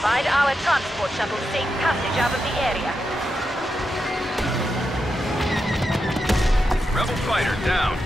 Provide our transport shuttle safe passage out of the area. Rebel fighter down.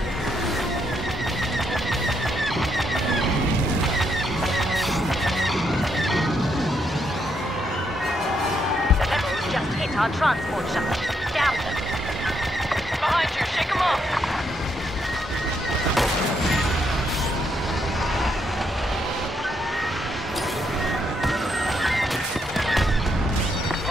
The rebels just hit our transport shuttle.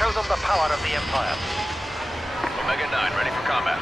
Show them the power of the Empire. Omega 9 ready for combat.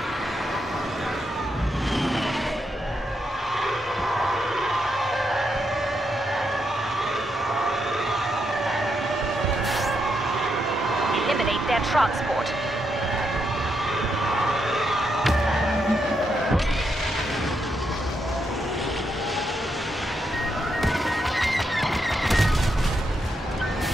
Eliminate their transport.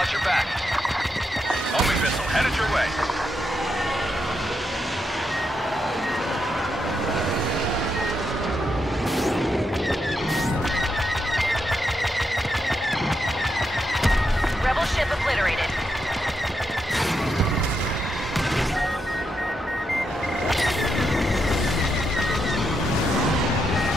Watch your back. Homing missile headed your way.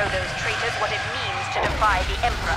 Show those traitors what it means to defy the Emperor.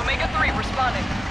Omega 3 responding.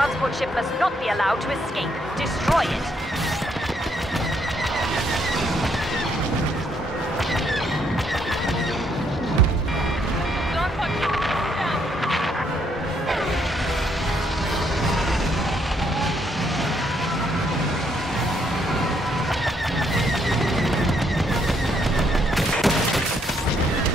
transport ship must not be allowed to escape. Destroy it.